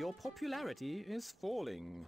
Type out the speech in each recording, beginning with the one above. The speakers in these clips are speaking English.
Your popularity is falling.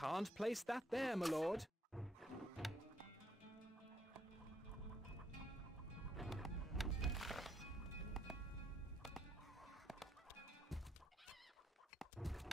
Can't place that there, my lord.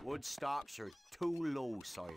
Wood stocks are too low, sire.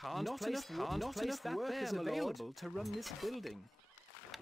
Can't Not place, enough wo- can't not place enough that work there, is my lord. available to run this building.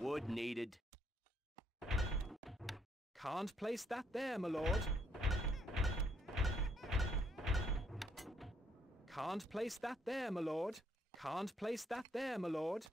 Wood needed. Can't place that there, my lord. Can't place that there, my lord. Can't place that there, my lord.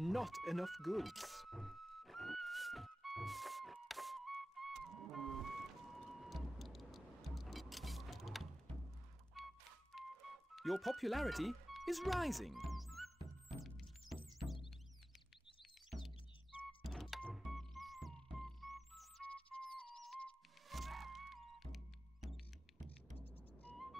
Not enough goods. Your popularity is rising.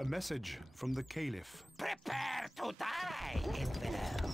A message from the Caliph. Prepare to die, infidel!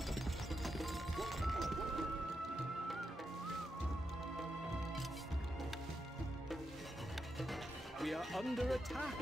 We are under attack.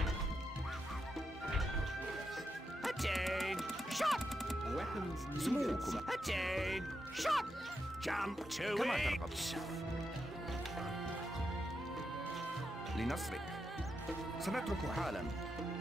Attain! Shot! Weapons needed. sir. Attain! Shot! Jump to كما it! ترغب لنصرك سنترك حالا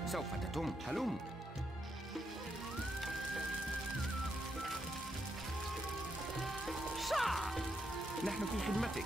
سوف تتم هلم Shot! نحن في خدمتك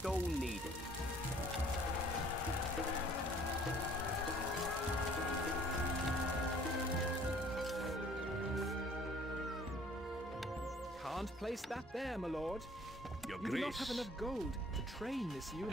Stone needed. Can't place that there, my lord. Your You do not grace. have enough gold to train this unit.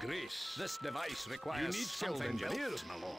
grace. This device You requires need something built. engineers, my lord.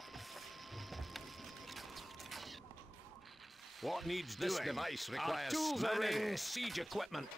What needs This doing? device Our requires tools are manning ready. siege equipment.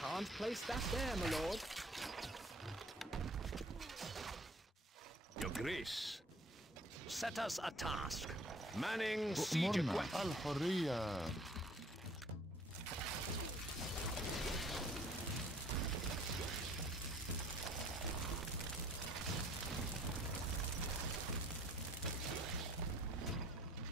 Can't place that there, my lord. Your grace. Set us a task. Manning siege أمرنا equipment. الحرية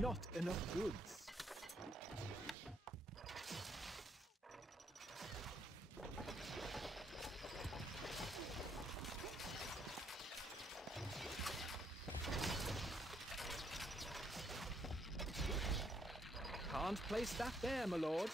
Not enough goods. Can't that there, my lord.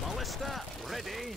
Ballista, ready.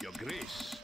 Your grace.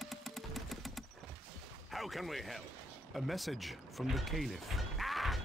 How can we help? A message from the Caliph. Ah!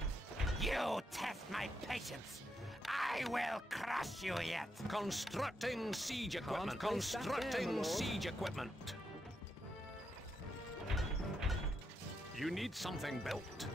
You test my patience! I will crush you yet! Constructing siege equipment. Constructing lord. siege equipment. You need something built.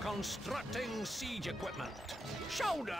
Constructing siege equipment. Shoulder!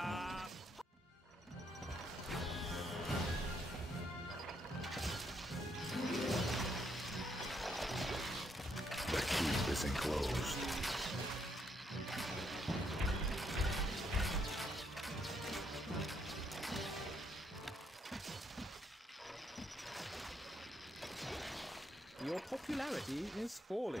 Is falling.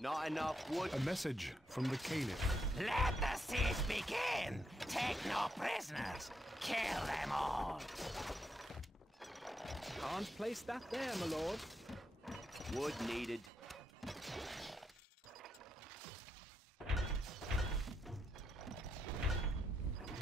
Not enough wood. A message from the Caliph. Let the siege begin! Take no prisoners! Kill them all! Can't place that there, my lord. Wood needed.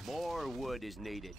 More wood is needed.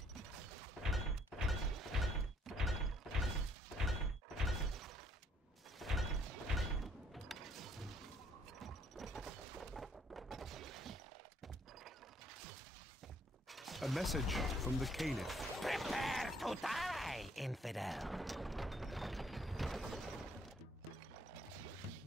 Message from the Caliph. Prepare to die, infidel!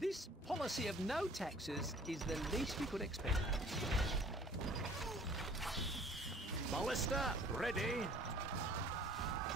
This policy of no taxes is the least we could expect. Ballista, ready.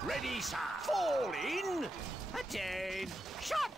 Ready, sir! Fall in. Attain! Shot!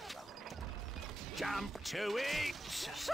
Jump to it. Sir!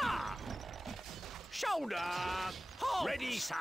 Shoulder. Halt! Ready, sir.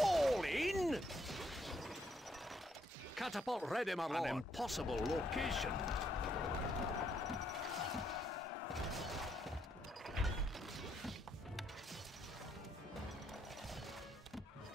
Fall in. Catapult ready, my lord. An impossible location.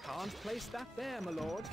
Can't place that there, my lord.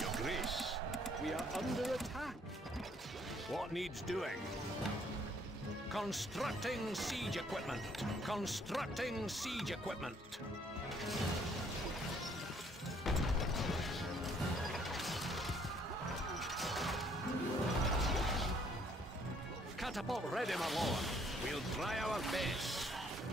Your grace. We are under attack. What needs doing? Constructing siege equipment. Constructing siege equipment. Catapult ready, my lord. We'll try our best.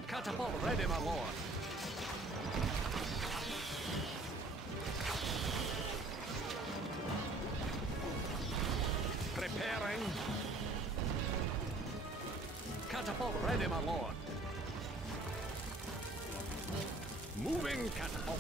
Catapult ready, my lord. My lord. Moving catapult.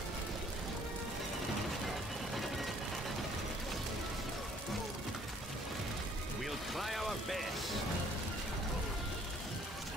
We'll try our best.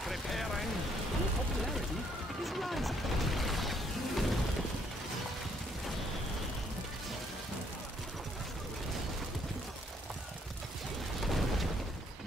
Preparing. Your popularity is rising.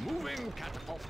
Moving catapult.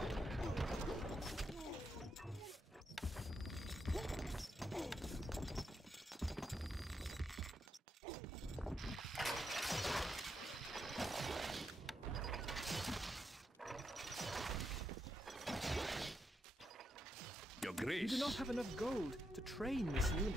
Your We do not have enough gold to train this unit.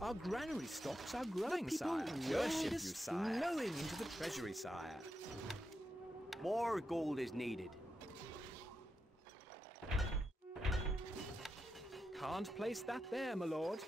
Our granary stocks are growing, people sire. worship you, sire. flowing into the treasury, sire. More gold is needed. Can't place that there, my lord.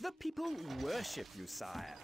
The people worship you, sire.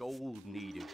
Gold needed.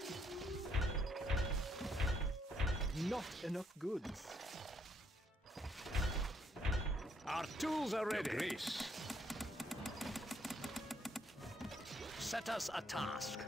Not enough goods. Our tools are Your ready. grace. Set us a task.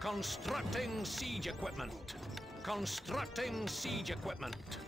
Constructing siege equipment. Constructing siege equipment.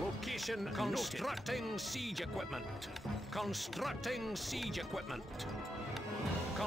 Location noted. Constructing siege equipment. Constructing siege equipment.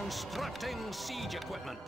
Constructing siege equipment.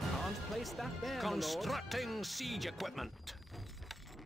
Can't place that there, my lord. Constructing siege equipment.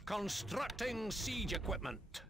Constructing siege equipment.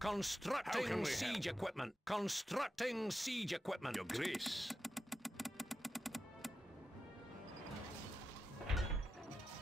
How can Constructing we siege equipment. Constructing siege equipment. Your grace.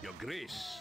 Your grace.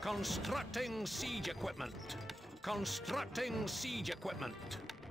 Constructing siege equipment. Constructing siege equipment.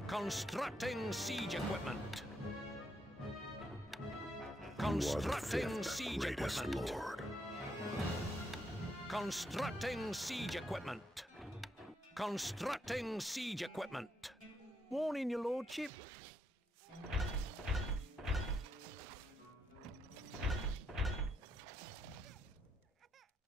Constructing siege equipment. Constructing siege equipment. lord. Constructing siege equipment. Constructing siege equipment. Warning, your lordship.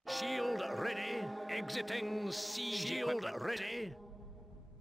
Shield ready. Exiting siege Shield equipment. ready.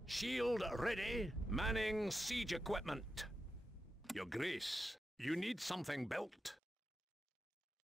Shield ready. Manning siege equipment. Your Grace, you need something built.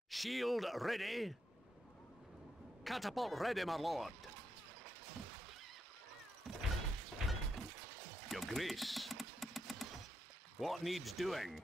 Shield ready. Catapult ready, my lord. Your Grace. What needs doing?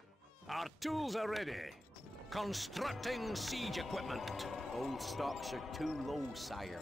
Our tools are ready. Constructing siege equipment. Old stocks are too low, sire.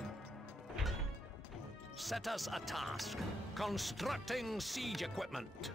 Set us a task. Constructing siege equipment.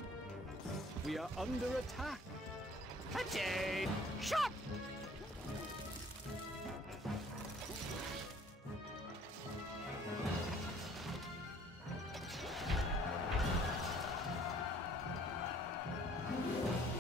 We are under attack. Hatchet! Shot!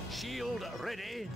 Shield ready.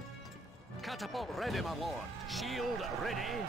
Catapult ready, my lord. Shield ready.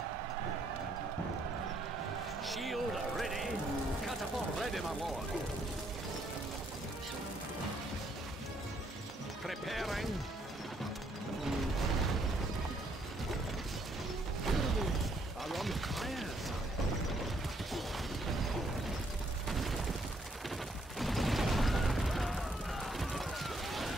Shield ready. Catapult ready, my lord. Preparing. Are on fire,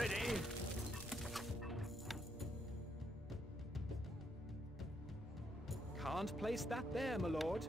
ready. Can't place that there, my lord.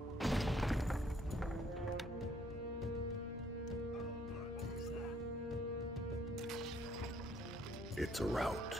It's a route.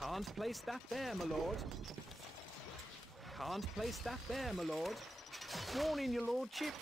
Can't place that there, my lord. Can't place that there, my lord. Warning, your lordship.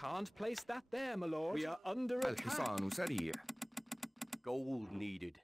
Can't place that there, my lord. We are under attack. الحصان سريع Gold needed.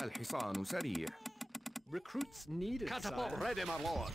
الحصان سريع Recruits needed, Catapult sire. ready, my lord.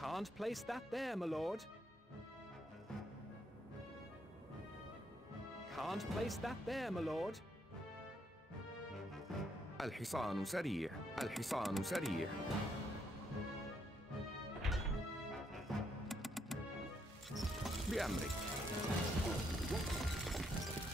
Can't place that there, my lord. Can't place that there, my lord. الحصان سريع الحصان سريع بأمرك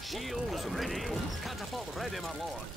Shield ready. Catapult ready, my lord.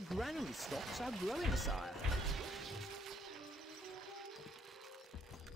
Our granary stocks are growing, sire.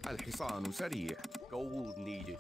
الحصان سريع Gold needed.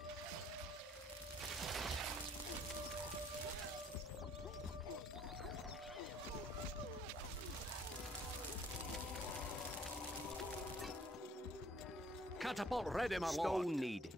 Catapult ready, my lord. Stone needed.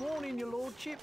Warning, your lordship.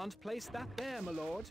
Can't place that there, my lord.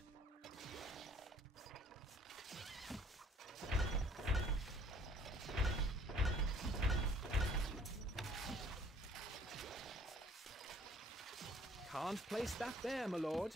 Can't place that there, my lord.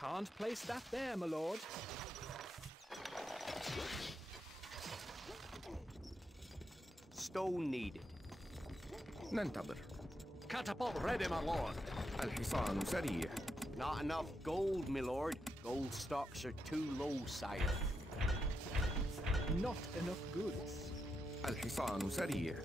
Can't place that there, my lord. Stone needed. ننتظر Catapult ready, my lord. الحصان سريع Not enough gold, my lord. Gold stocks are too low, sire. Not enough goods. الحصان سريع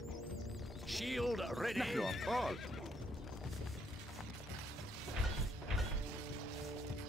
Shield ready. نحن أبطال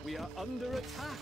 We are under attack.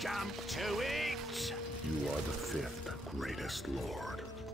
Jump to it. You are the fifth greatest lord.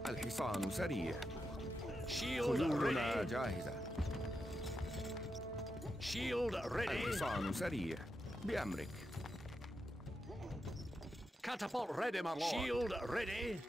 الحصان سريع. خيولنا جاهزة. شيلد ريدي الحصان سريع. بأمرك. كاتابولت ريدي ماي لورد شيلد ريدي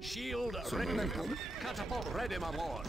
شيلد ريدي كاتابولت ريدي ماي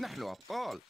نحن أبطال.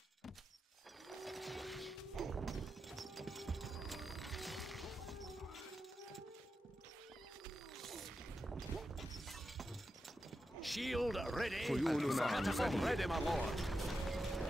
ready. For you, Luna. Catapult ready, my lord.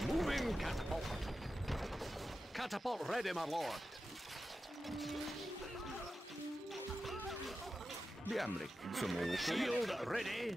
Moving catapult. Catapult ready, my lord. Beamrik, er Samoa. Shield ready.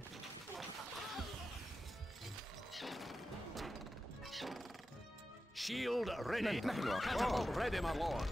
Shield ready. Catapult ready, my lord.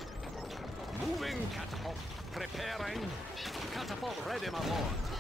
Moving catapult. Preparing. Catapult ready, my lord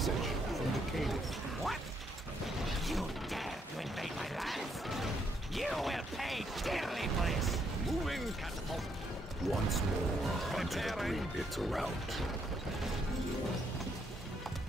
Message from the Caliph. What? You dare to invade my lands? You will pay dearly for this! Moving catapult. Once more onto the Preparing. breach. It's a rout.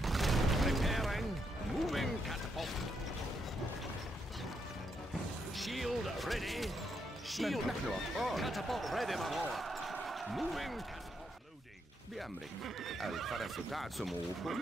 Preparing. Moving catapult. Shield ready. Shield. نحن أبطال Catapult ready, my lord. Moving catapult. Loading. بأمرك الفرس تعد سموكم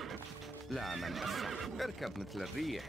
لا من أسرع اركب مثل الريح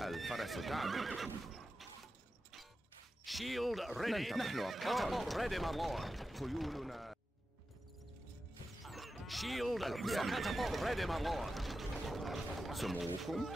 الفرس تعدو Shield ready. نحن أبطال. Ready, my lord. خيولنا Shield. Catapult ready, my lord. سموكم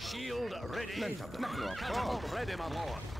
Shield ready. نحن أبطال Catapult ready, my lord.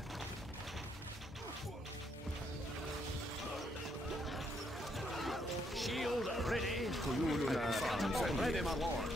Shield ready. خيولنا Catapult ready, سريع my lord.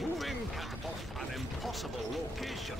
Moving catapult. An impossible location.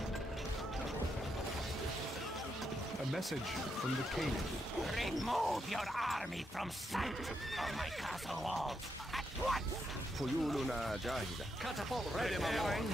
A message from the Caliph. Remove your army from sight of my castle walls at once! خيولنا جاهزة Catapult ready, my lord.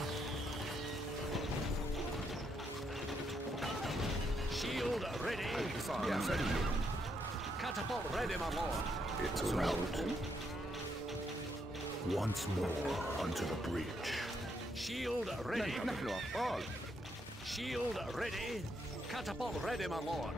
Shield ready. الحصان سريع Catapult ready, my lord. its route. Once more onto the breach. Shield ready. Shield ready. Catapult ready, my lord.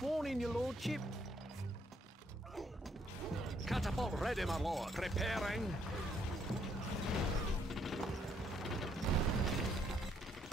Morning, your lordship. Catapult ready, my lord. Preparing.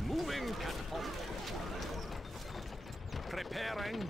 Moving catapult. Preparing.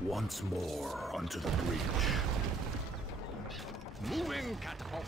Once more onto the breach. Moving catapult.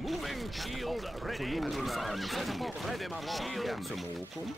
Moving shield ready. الحصان سريع Catapult ready, my lord. Shield. سموكم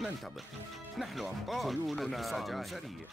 ننتظر نحن أبطال خيولنا جاهزة سريع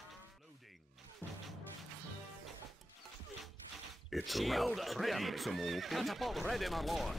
It's a Shield rout. ready. بأمرك سموكم Catapult ready, my lord.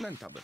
ننتظر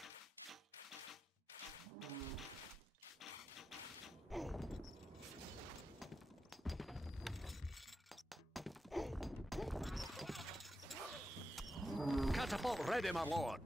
Catapult ready, my lord.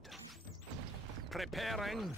Preparing.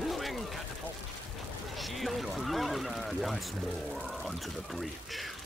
Moving catapult. Shield. خيولنا جاهزة Once more onto the breach.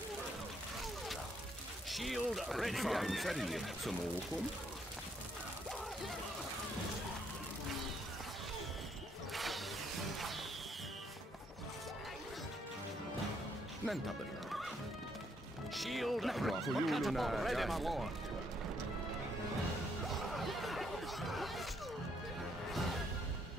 Shield ready. الحصان سريع سموكم ننتظر Shield نحن ready. خيولنا Catapult ready, my جاهزة. lord.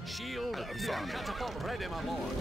Shield الحصان. catapult ready, my lord.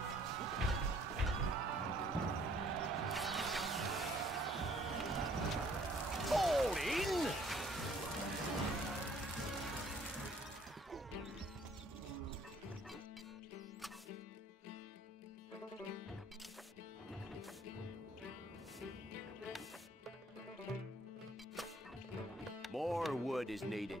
More wood is needed.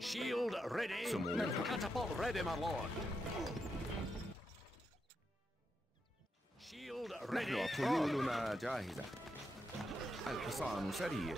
Shield ready. سموكم. Catapult ready, my lord. Shield ready. نحن خيولنا جاهزة الحصان سريع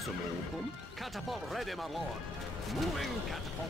Some open? Catapult ready, my lord. Moving catapult.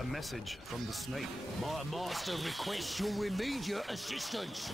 A message from the snake. My master requests your immediate assistance.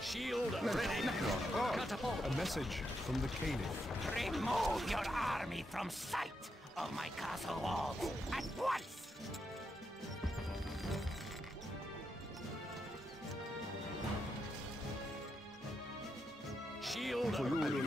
Shield ready. Oh, catapult. A message from the Caliph. Remove your army from sight of my castle walls at once!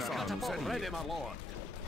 Catapult ready, my lord.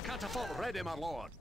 Catapult ready, my lord.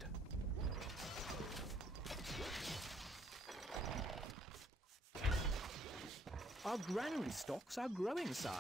Our granary stocks are growing, sire.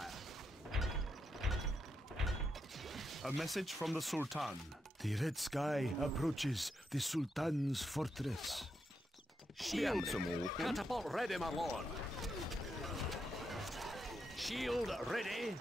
A message from the Sultan. The red sky approaches the Sultan's fortress. Shield! Catapult ready, my lord. Shield ready.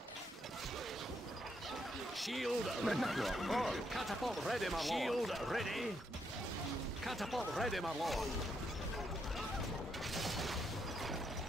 Shield ready. أبطال Catapult ready, my lord. Shield ready. Catapult ready, my lord.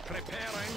Preparing.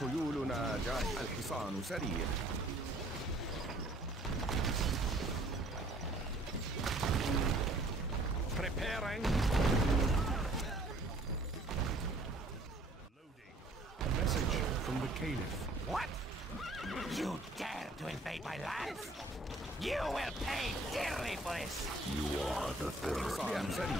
خيولنا جاهزة الحصان سريع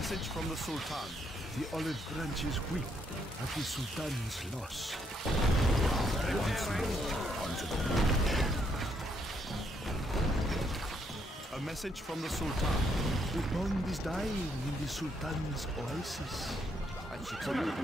message from the Sultan. The olive branches weep at the Sultan's loss. Once more onto the bridge. A message from the Sultan. The bond is dying in the Sultan's oasis.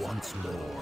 Once more.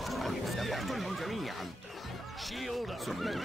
Shield ready.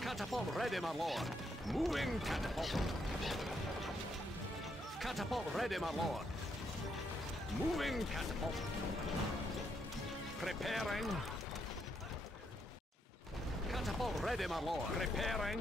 Catapult ready, my lord. Moving catapult. Catapult ready, my lord. Moving catapult. Preparing. Catapult ready, my lord. Preparing.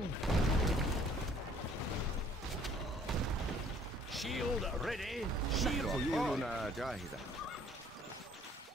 Shield ready. Shield. خيولنا جاهزة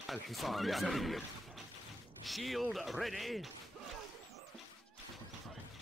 الحصان سريع Shield ready.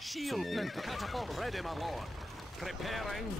Shield. Summon. Catapult ready, my lord. Preparing.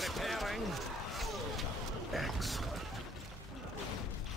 Preparing. Excellent.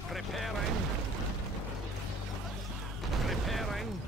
Preparing. Preparing.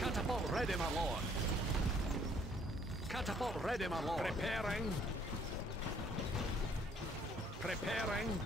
Catapult ready, my lord. Catapult ready, my lord. Preparing. Preparing.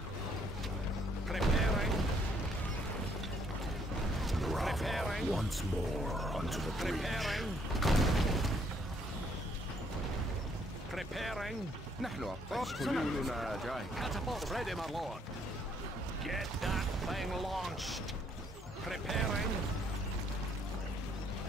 Preparing. Preparing. Once more onto the bridge. Preparing. Preparing. نحن أبطال خيولنا جاهزة Catapult ready, my lord. Get that thing launched. Preparing.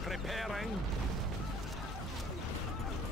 Preparing.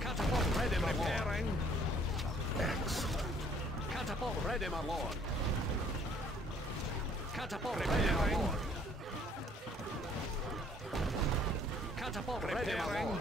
Catapult ready, my Preparing. Excellent. Catapult ready, my lord. Catapult ready, my lord. Catapult ready, my lord.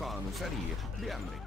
الحصان سريع بأمرك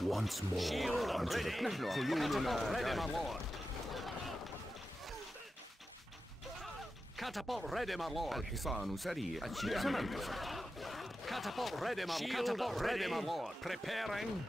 Once more Shield onto ready. the نحن Catapult خيولنا ready, my جاهزة lord. Catapult ready, my lord. الحصان سريع الشيء منتصر Catapult ready, my lord. Catapult ready, my lord. Preparing.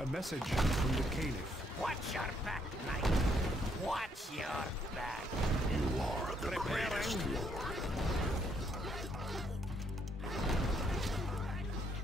A message from the caliph. Watch your back, knight. Watch your back. You are greatest Preparing. lord.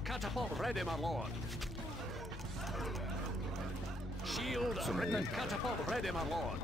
Catapult ready, my lord. Shield ready. Catapult ready, my lord.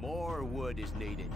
More wood is needed.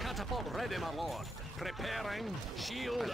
Catapult ready, my lord. Preparing shield.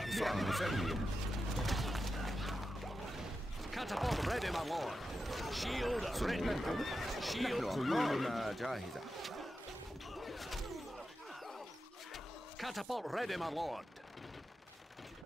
Catapult ready, my lord. Shield ready. Shield Una. Catapult ready, my lord.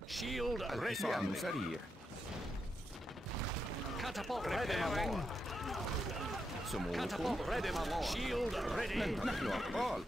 Shield ready. Catapult ready, my lord. سموكم Catapult ready, my lord. Shield ready. نحن أبطال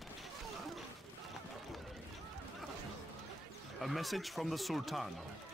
A message from the Sultan.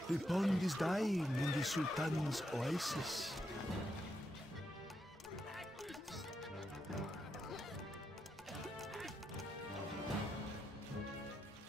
The pond is dying in the Sultan's oasis.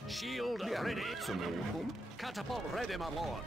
Shield ready. بأمرك سموكم Catapult ready, my lord.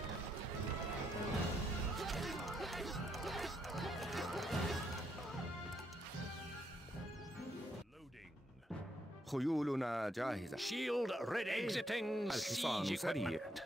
خيولنا جاهزة Shield ready. Exiting الحصان siege سريع equipment.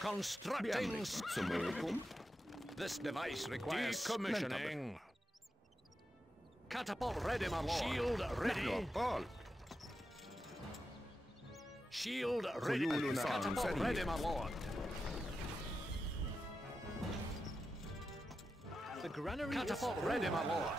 Constructing. بأمرك سموكم This device requires Decommissioning. Catapult ready, my lord. Shield نحن ready. أبطال Shield ready. خيولنا Catapult سريع. ready, my lord. The granary is Catapult ready, my lord.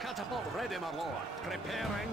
Catapult ready, my lord. Preparing.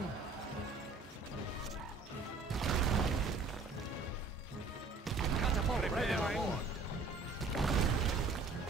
ready, my lord.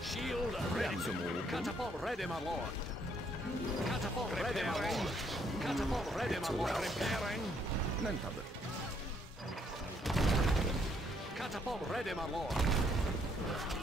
Shield ready. Catapult ready, my lord. Catapult ready, my lord. Catapult ready, my lord. Repairing. None. Catapult ready, my lord.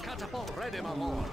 Catapult ready, my lord.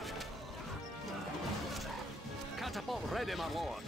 Catapult ready, my lord.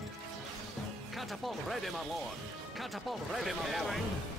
Catapult ready, my lord. Catapult ready, my lord.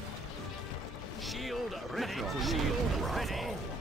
Shield ready. Shield ready.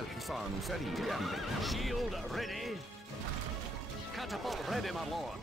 الحصان سريع بأمرك Shield ready. Catapult ready, my lord.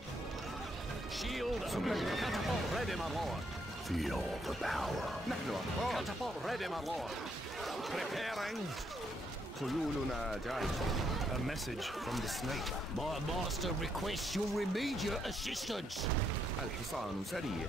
Shield Catapult ready, my lord. Feel the power. نحن أبطال Catapult ready, my lord. Preparing. خيولنا جاهزة A message from the snake. My master requests your immediate assistance. الحصان سريع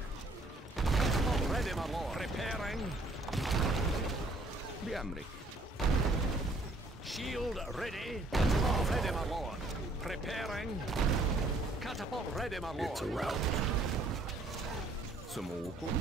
Catapult ready, my lord. Preparing. بأمرك Shield ready. Catapult ready, my lord. Preparing. Catapult ready, my lord. rout. سموكم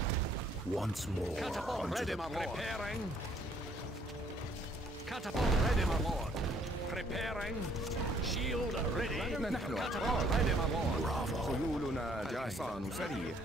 Once more Catapult onto ready, the my lord. Preparing. Catapult ready, my lord. Preparing. Shield ready. نحن Catapult أبطال ready, my lord. خيولنا جاهزة سريع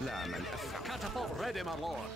لا من أسرع Catapult ready, my lord.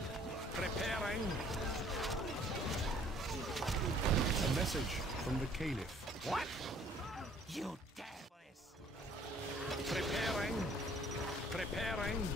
Preparing. Message from the Caliph. What? You devils! Preparing. Preparing.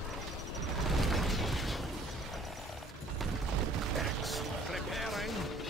Preparing. Preparing.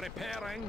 Preparing.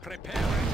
Preparing.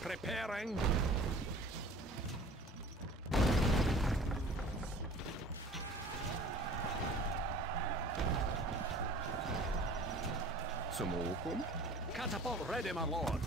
Preparing. Some more Catapult ready, my lord.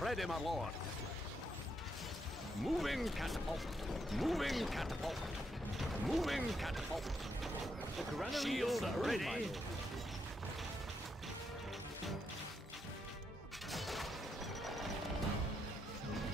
Ready, my lord. Moving catapult. Moving catapult. Moving catapult. The granary is Shield full, ready.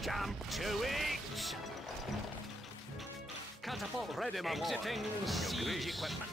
Jump to it! Catapult ready, my lord. Exiting siege equipment.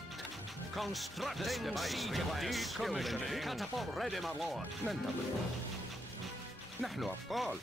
Constructing siege decommissioning. Catapult ready, my lord. نحن أبطال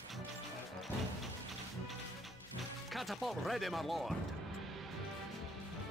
Catapult ready, my lord.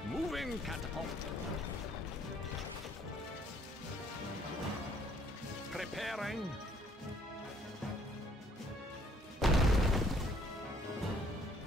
Moving catapult. Preparing.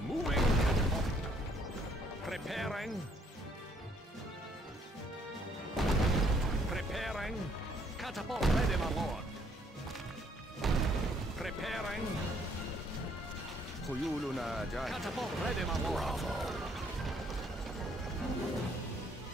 Moving catapult. Preparing. Preparing. Catapult ready, my lord. Preparing. خيولنا جاهزة Catapult ready, my lord.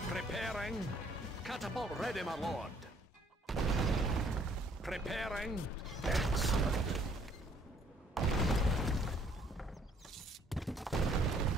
Preparing. Catapult ready, my lord. Preparing.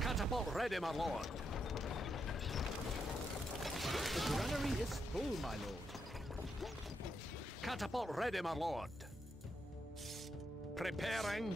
Catapult ready, my lord. The granary is full, my lord. Catapult ready, my lord. Preparing.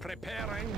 Preparing.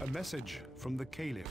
A message from the Caliph.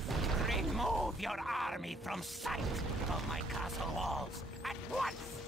Remove your army from sight of my castle walls at once!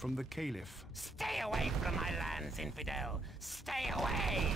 From the Caliph. Stay away from my lands, mm-hmm. infidel! Stay away!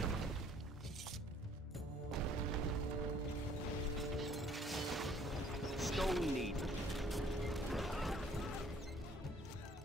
Stone need.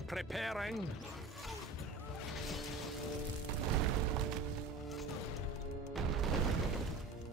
Preparing.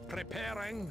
Preparing.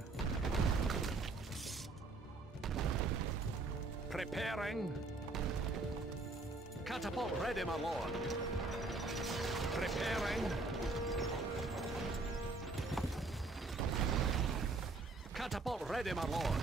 Preparing. Catapult ready, my lord. Preparing. Catapult ready, my lord.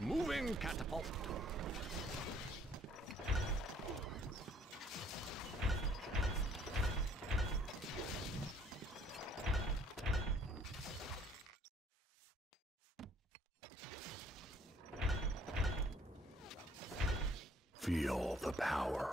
Moving catapult. Feel the power.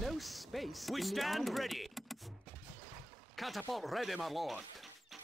No space. We in the stand armory. ready. Catapult ready, my lord.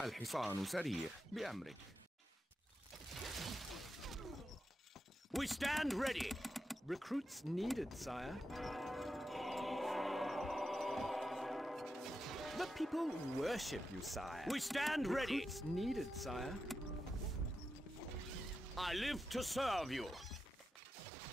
الحصان سريع بأمرك We stand ready. Recruits needed, sire. The people worship you, sire. We stand ready. Recruits needed, sire. I live to serve you.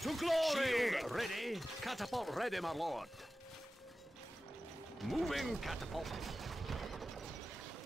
To glory. Shield ready. Catapult ready, my lord. Moving catapult.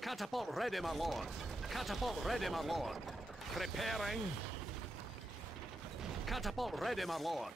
Catapult ready, my lord. Catapult ready, my lord. Preparing. Catapult ready, my lord.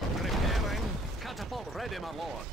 Preparing. Catapult ready, my lord.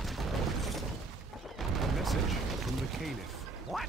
A message from the Caliph. What?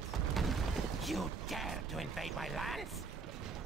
You dare to invade my lands?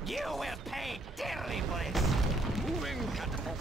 You will pay dearly for this! Moving catapult.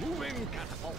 Moving catapult.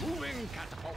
Moving catapult.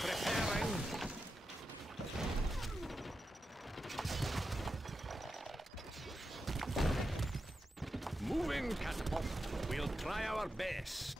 Preparing. Moving catapult. We'll try our best.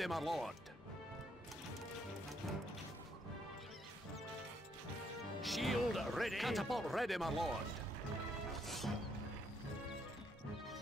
Ready, my lord. Shield ready. Catapult ready, my lord.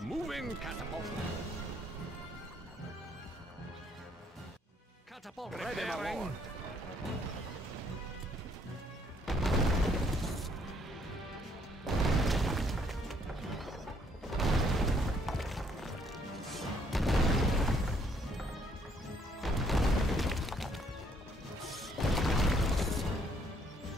Moving catapult. Catapult ready, my lord.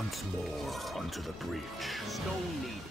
once more onto the breach. Stone needed.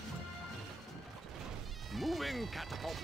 Moving catapult.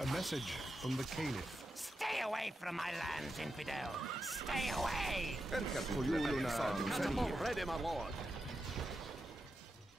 A message from the Caliph. Stay away from my lands, infidel! Stay away! Catapult Ready, my lord.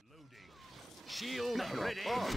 Loading. Shield no, ready. Oh,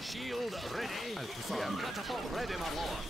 Shield ready. Catapult ready, my lord.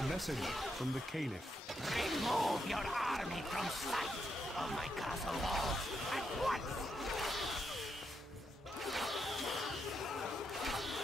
A message from the Caliph. Remove your army from sight of my castle walls at once!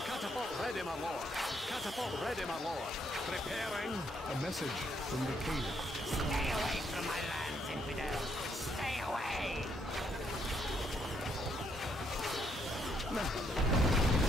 Catapult ready, my lord. Catapult ready, my lord. Preparing. A message from the Caliph. Stay away from my lands, infidel! Stay away!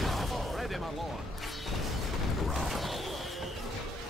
Catapult ready, my lord.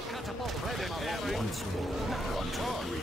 Catapult ready, my lord. Once more, onto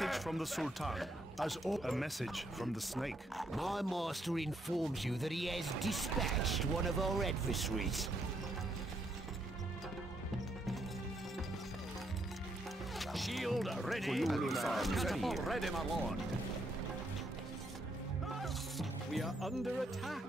message from the Sultan. As all a message from the snake. My master informs you that he has dispatched one of our adversaries. Shield ready. Catapult ready, my lord. We are under attack.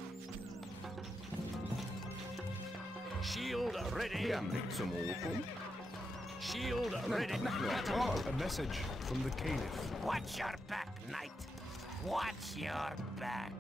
Shield ready. Make some shield ready. A message from the Caliph. Watch your back, knight. Watch your back.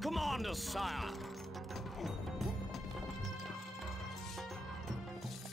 Commander, sire.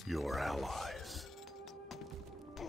Your allies.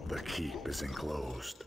The keep is enclosed.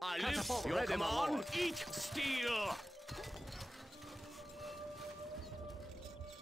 I lift your command, eat steel!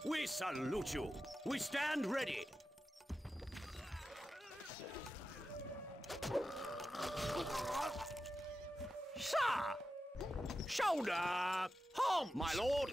We salute you. We stand ready. Shoulder! Halt, my lord!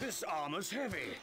This armor's heavy.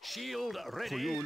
Shield ready.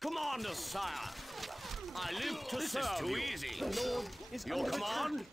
Commander, sire. I live to this serve is too you. easy. Lord is Your command?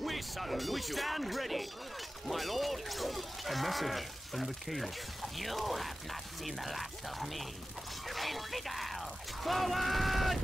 We salute We stand ready. My lord. A message from the Caliph. You have not seen the last of me. Infidel! forward!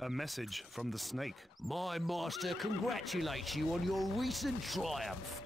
A message from the snake. My master congratulates you on your recent triumph.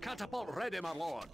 Catapult ready, my lord.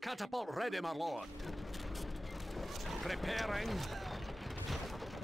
Catapult ready, my lord. Preparing.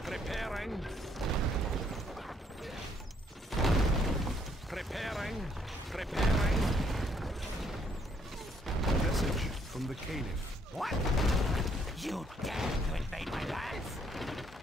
Preparing. Preparing. Preparing. A message from the Caliph. What? You dare to invade my lands?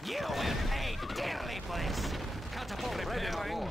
You will pay dearly for this! Catapult ready, my lord.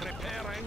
Preparing.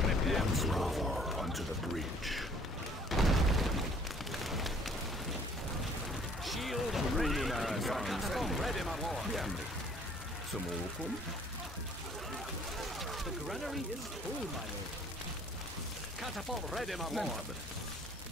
Preparing. Bravo onto the breach. Shield ready. ready, my lord. Some orphan? The granary is full, my lord. Catapult ready, my lord.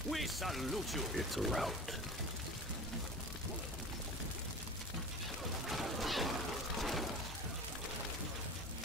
We salute you. It's a rout.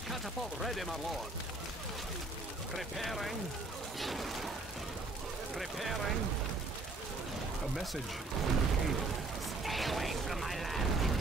Catapult ready, my lord. Preparing. Preparing. A message from the king. Stay away from my land,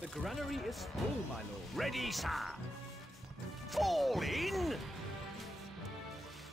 The granary is full, my lord. Ready, sir. Fall in.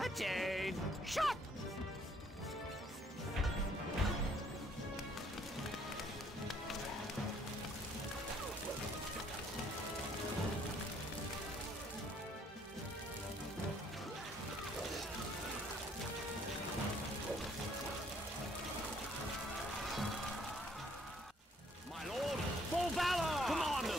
Attain! Shot!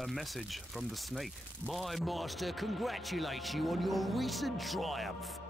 A message from the snake. My master congratulates you on your recent triumph.